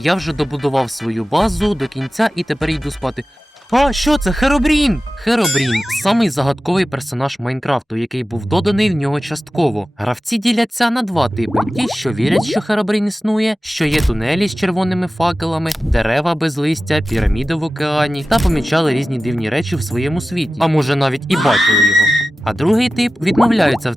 я вже добудував свою базу до кінця і тепер йду спати. А, що це? Херобрін! Херобрін самий загадковий персонаж Майнкрафту, який був доданий в нього частково. Гравці діляться на два типи: ті, що вірять, що Херобрін існує, що є тунелі з червоними факелами, дерева без листя, піраміди в океані, та помічали різні дивні речі в своєму світі, а може навіть і бачили його. А другий тип відмовляються в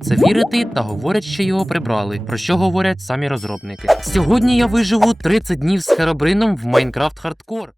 це вірити та говорять, що його прибрали, про що говорять самі розробники. Сьогодні я виживу 30 днів з Херобрином в Майнкрафт Хардкор.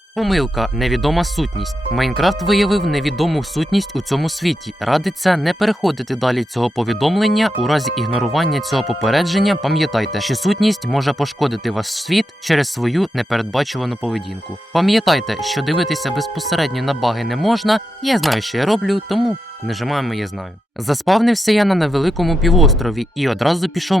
Помилка, невідома сутність. Майнкрафт виявив невідому сутність у цьому світі. Радиться не переходити далі цього повідомлення. У разі ігнорування цього попередження пам'ятайте, що сутність може пошкодити ваш світ через свою непередбачувану поведінку. Пам'ятайте, що дивитися безпосередньо на баги не можна. Я знаю, що я роблю, тому нажимаємо я знаю. Заспавнився я на невеликому півострові і одразу пішов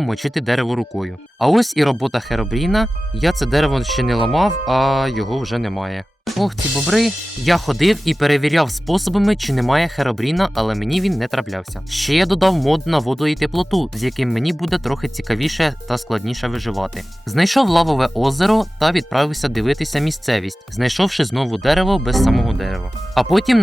мочити дерево рукою. А ось і робота Херобріна. Я це дерево ще не ламав, а його вже немає. Ох, ці бобри. Я ходив і перевіряв способами, чи немає херобріна, але мені він не траплявся. Ще я додав мод на воду і теплоту, з яким мені буде трохи цікавіше та складніше виживати. Знайшов лавове озеро та відправився дивитися місцевість, знайшовши знову дерево без самого дерева. А потім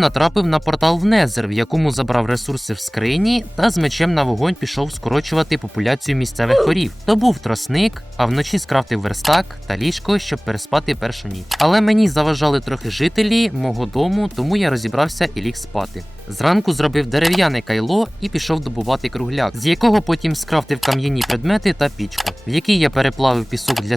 натрапив на портал в Незер, в якому забрав ресурси в скрині, та з мечем на вогонь пішов скорочувати популяцію місцевих хорів. То був тросник, а вночі скрафтив верстак та ліжко, щоб переспати першу ніч. Але мені заважали трохи жителі мого дому, тому я розібрався і ліг спати. Зранку зробив дерев'яне кайло і пішов добувати кругляк, з якого потім скрафтив кам'яні предмети та пічку, в якій я переплавив пісок для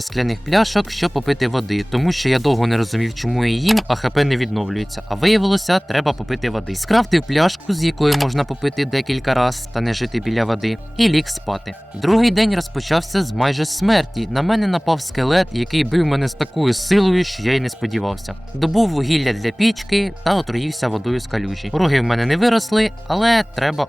скляних пляшок, щоб попити води, тому що я довго не розумів, чому я їм, а хп не відновлюється. А виявилося, треба попити води. Скрафтив пляшку, з якої можна попити декілька раз та не жити біля води, і ліг спати. Другий день розпочався з майже смерті. На мене напав скелет, який бив мене з такою силою, що я й не сподівався. Добув вугілля для пічки та отруївся водою з калюжі. Роги в мене не виросли, але треба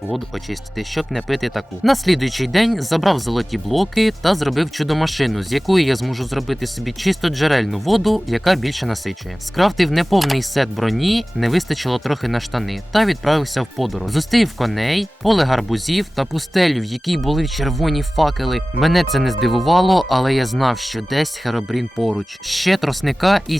воду очистити, щоб не пити таку. На слідуючий день забрав золоті блоки та зробив чудомашину, з якої я зможу зробити собі чисто джерельну воду, яка більше насичує. Скрафтив неповний сет броні, не вистачило трохи на штани, та відправився в подорож. Зустрів коней, поле гарбузів та пустелю, в якій були червоні факели. Мене це не здивувало, але я знав, що десь Херобрін поруч. Ще тросника, і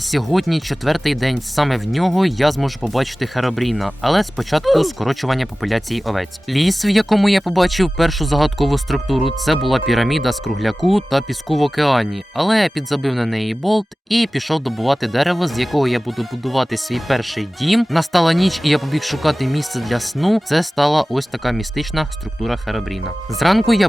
сьогодні четвертий день. Саме в нього я зможу побачити Херобріна, але спочатку скорочування популяції овець. Ліс, в якому я побачив першу загадкову структуру, це була піраміда з кругляку та піску в океані. Але я підзабив на неї болт і пішов добувати дерево, з якого я буду будувати свій перший дім. Настала ніч, і я побіг шукати місце для сну. Це стала ось така містична структура Херобріна. Зранку я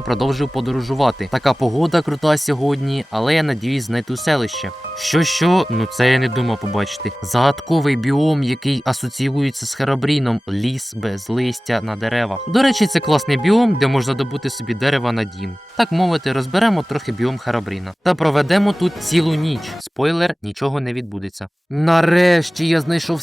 продовжив подорожувати. Така погода крута сьогодні, але я надіюсь знайти селище. Що що, ну це я не думав побачити. Загадковий біом, який асоціюється з Херобріном, ліс без листя на деревах. До речі, це класний біом, де можна добути собі дерева на дім. Так мовити, розберемо трохи біом Херобріна. Та проведемо тут цілу ніч. Спойлер, нічого не відбудеться. Нарешті я знайшов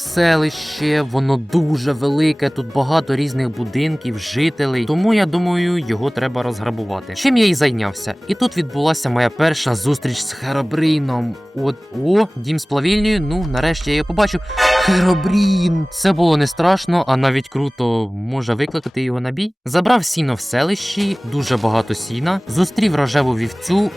селище, воно дуже велике, тут багато різних будинків, жителей. Тому я думаю, його треба розграбувати. Чим я і зайнявся. І тут відбулася моя перша зустріч з Херобріном. От о, дім з плавільнею. Ну, нарешті я його побачив. Херобрін! Це було не страшно, а навіть круто. Може викликати його на бій? Забрав сіно в селищі, дуже багато сіна. Зустрів рожеву вівцю,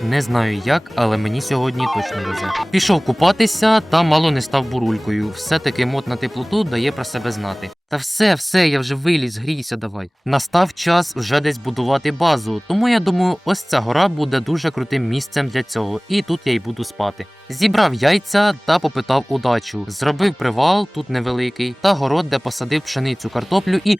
не знаю як, але мені сьогодні точно везе. Пішов купатися та мало не став бурулькою. Все-таки мод на теплоту дає про себе знати. Та все, все, я вже виліз, грійся давай. Настав час вже десь будувати базу, тому я думаю, ось ця гора буде дуже крутим місцем для цього, і тут я й буду спати. Зібрав яйця та попитав удачу. Зробив привал, тут невеликий, та город, де посадив пшеницю, картоплю і.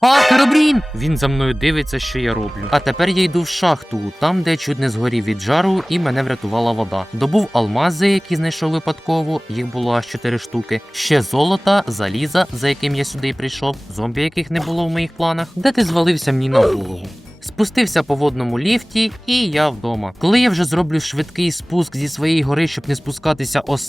А, Херобрін! Він за мною дивиться, що я роблю. А тепер я йду в шахту, там, де чуть не згорів від жару, і мене врятувала вода. Добув алмази, які знайшов випадково, їх було аж 4 штуки. Ще золота, заліза, за яким я сюди й прийшов, зомбі, яких не було в моїх планах. Де ти звалився мені на голову? Спустився по водному ліфті, і я вдома. Коли я вже зроблю швидкий спуск зі своєї гори, щоб не спускатися ось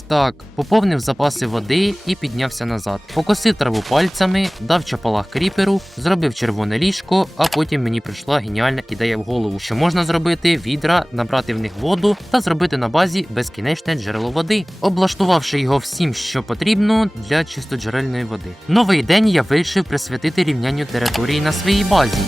так, поповнив запаси води і піднявся назад. Покосив траву пальцями, дав чапалах кріперу, зробив червоне ліжко, а потім мені прийшла геніальна ідея в голову, що можна зробити відра, набрати в них воду та зробити на базі безкінечне джерело води, облаштувавши його всім, що потрібно для чистоджерельної води. Новий день я вирішив присвятити рівнянню території на своїй базі.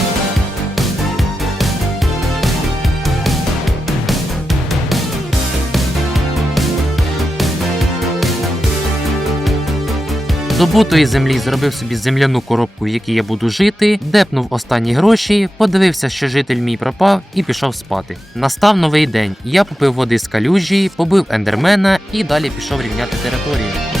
Добутої землі зробив собі земляну коробку, в якій я буду жити, депнув останні гроші, подивився, що житель мій пропав, і пішов спати. Настав новий день. Я попив води з калюжі, побив ендермена і далі пішов рівняти територію.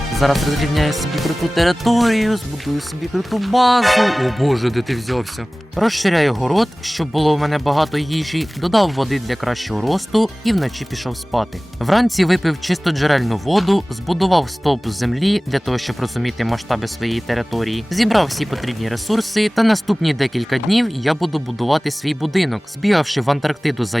Зараз розрівняю собі круту територію, збудую собі круту базу. О боже, де ти взявся? Розширяю город, щоб було в мене багато їжі, додав води для кращого росту і вночі пішов спати. Вранці випив чисто джерельну воду, збудував стовп з землі для того, щоб розуміти масштаби своєї території, зібрав всі потрібні ресурси, та наступні декілька днів я буду будувати свій будинок, збігавши в Антарктиду за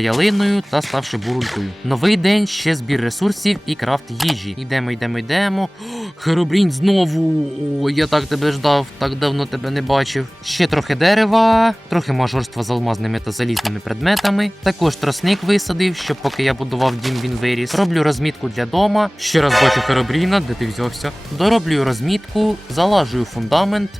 ялиною та ставши бурулькою. Новий день ще збір ресурсів і крафт їжі. Йдемо, йдемо, йдемо. Херобрінь знову. О, я так тебе ждав, так давно тебе не бачив. Ще трохи дерева, трохи мажорства з алмазними та залізними предметами. Також тросник висадив, щоб поки я будував дім, він виріс. Роблю розмітку для дома. Ще раз бачу Херобріна, де ти взявся. Дороблюю розмітку, залажую фундамент,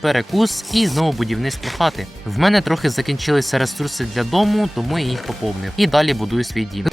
перекус і знову будівництво хати. В мене трохи закінчилися ресурси для дому, тому я їх поповнив. І далі будую свій дім.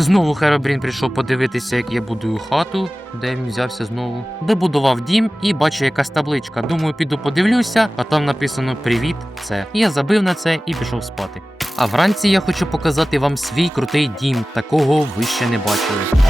Знову Херобрін прийшов подивитися, як я будую хату, де він взявся знову. Добудував дім і бачу якась табличка. Думаю, піду подивлюся, а там написано Привіт, це. Я забив на це і пішов спати. А вранці я хочу показати вам свій крутий дім. Такого ви ще не бачили.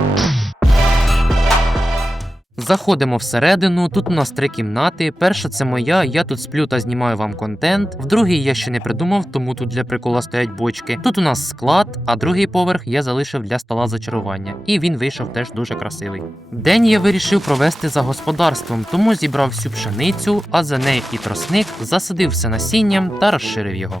Заходимо всередину. Тут у нас три кімнати. Перша це моя, я тут сплю та знімаю вам контент. В другій я ще не придумав, тому тут для прикола стоять бочки. Тут у нас склад, а другий поверх я залишив для стола зачарування. І він вийшов теж дуже красивий. День я вирішив провести за господарством, тому зібрав всю пшеницю, а за нею і тросник, засадив все насінням та розширив його.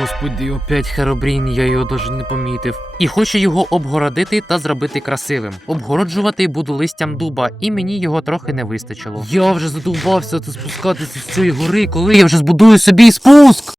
Господи, опять Херобрін, я його даже не помітив. І хочу його обгородити та зробити красивим. Обгороджувати буду листям дуба, і мені його трохи не вистачило. Я вже задовбався спускатися з цієї гори, коли я вже збудую собі спуск.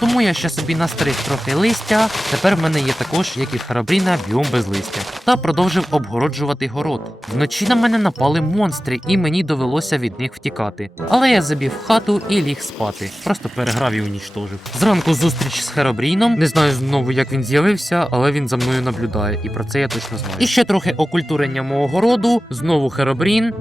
Тому я ще собі настриг трохи листя. Тепер в мене є також, як і Харабріна, біом без листя. Та продовжив обгороджувати город. Вночі на мене напали монстри, і мені довелося від них втікати. Але я забіг в хату і ліг спати. Просто переграв і унічтожив. Зранку зустріч з Херобріном. Не знаю знову, як він з'явився, але він за мною наблюдає, і про це я точно знаю. І ще трохи окультурення мого городу. Знову Херобрін,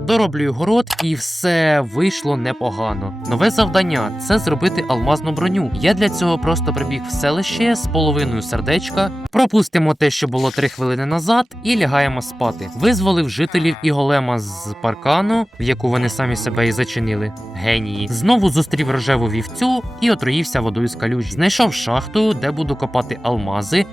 дороблюю город, і все вийшло непогано. Нове завдання це зробити алмазну броню. Я для цього просто прибіг в селище з половиною сердечка. Пропустимо те, що було три хвилини назад, і лягаємо спати. Визволив жителів і голема з паркану, в яку вони самі себе і зачинили. Генії. Знову зустрів рожеву вівцю і отруївся водою з калюжі. Знайшов шахту, де буду копати алмази,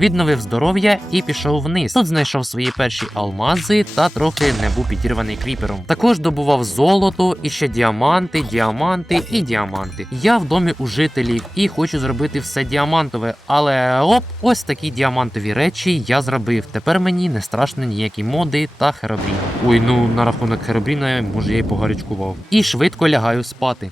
відновив здоров'я і пішов вниз. Тут знайшов свої перші алмази та трохи не був підірваний кріпером. Також добував золото і ще діаманти, діаманти і діаманти. Я в домі у жителів і хочу зробити все діамантове, але оп, ось такі діамантові речі я зробив. Тепер мені не страшно ніякі моди та херобрін. Ой, ну на рахунок херобріна, може я й погарячкував. І швидко лягаю спати.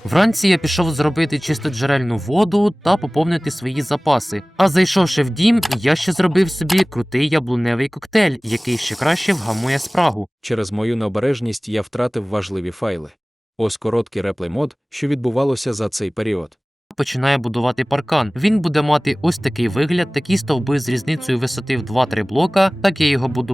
Вранці я пішов зробити чисто джерельну воду та поповнити свої запаси. А зайшовши в дім, я ще зробив собі крутий яблуневий коктейль, який ще краще вгамує спрагу. Через мою необережність я втратив важливі файли. Ось короткий реплей мод, що відбувалося за цей період. Починає будувати паркан. Він буде мати ось такий вигляд, такі стовби з різницею висоти в 2-3 блока. Так я його буду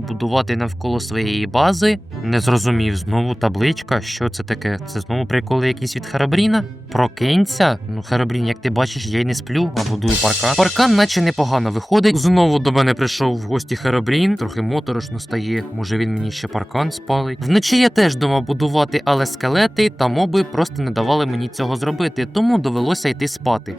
будувати навколо своєї бази. Не зрозумів знову табличка. Що це таке? Це знову приколи якісь від Харабріна? Прокинься? Ну, Харабрін, як ти бачиш, я й не сплю, а будую паркан. Паркан, наче непогано виходить. Знову до мене прийшов в гості Харабрін. Трохи моторошно стає. Може він мені ще паркан спалить. Вночі я теж думав будувати, але скелети та моби просто не давали мені цього зробити, тому довелося йти спати.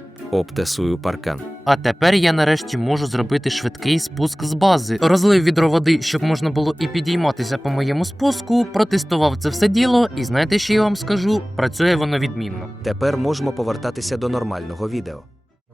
Обтесую паркан. А тепер я нарешті можу зробити швидкий спуск з бази. Розлив відро води, щоб можна було і підійматися по моєму спуску, протестував це все діло, і знаєте, що я вам скажу? Працює воно відмінно. Тепер можемо повертатися до нормального відео.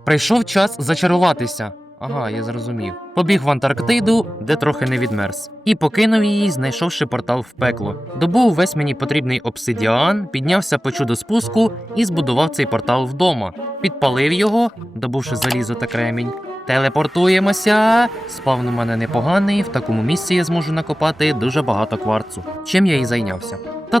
Прийшов час зачаруватися. Ага, я зрозумів. Побіг в Антарктиду, де трохи не відмерз, і покинув її, знайшовши портал в пекло. Добув весь мені потрібний обсидіан, піднявся по чуду спуску і збудував цей портал вдома. Підпалив його, добувши залізо та кремінь. Телепортуємося. Спавн у мене непоганий, в такому місці я зможу накопати дуже багато кварцу. Чим я і зайнявся. Та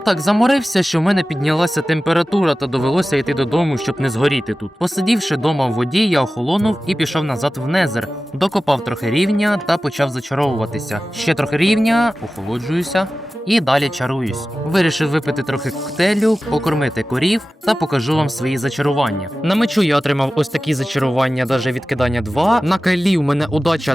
так заморився, що в мене піднялася температура та довелося йти додому, щоб не згоріти тут. Посидівши дома в воді, я охолонув і пішов назад в незер. Докопав трохи рівня та почав зачаровуватися. Ще трохи рівня, охолоджуюся і далі чаруюсь. Вирішив випити трохи коктейлю, покормити корів та покажу вам свої зачарування. На мечу я отримав ось такі зачарування, даже відкидання 2. На кайлі у мене удача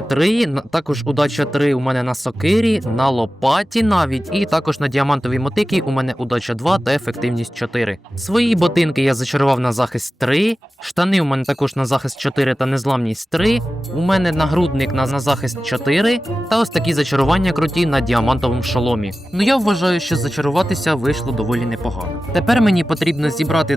3, також удача 3 у мене на сокирі, на лопаті навіть, і також на діамантовій мотикі у мене удача 2 та ефективність 4. Свої ботинки я зачарував на захист 3, штани у мене також на захист 4 та незламність 3. У мене нагрудник на, на захист 4, та ось такі зачарування круті на діамантовому шоломі. Ну я вважаю, що зачаруватися вийшло доволі непогано. Тепер мені потрібно зібрати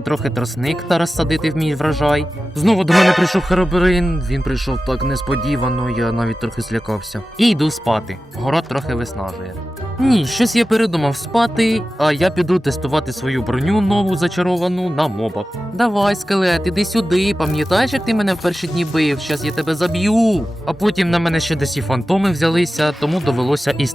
трохи тросник та розсадити в мій врожай. Знову до мене прийшов Херобрин. Він прийшов так несподівано, я навіть трохи злякався. І йду спати. Город трохи виснажує. Ні, щось я передумав спати, а я піду тестувати свою броню нову зачаровану на мобах. Давай, скелет, іди сюди. Пам'ятаєш, як ти мене в перші дні бив? Щас я тебе заб'ю. А потім на мене ще десь і фантоми взялися, тому довелося і з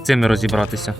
цими розібратися.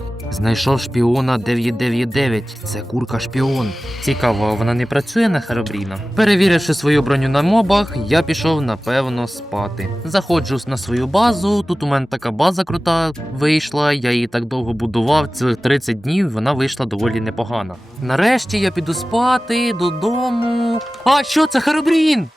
Знайшов шпіона 999. Це курка шпіон. Цікаво, вона не працює на Херобріна. Перевіривши свою броню на мобах, я пішов напевно спати. Заходжу на свою базу. Тут у мене така база крута вийшла. Я її так довго будував, цілих 30 днів. Вона вийшла доволі непогана. Нарешті я піду спати додому. А що це Херобрін?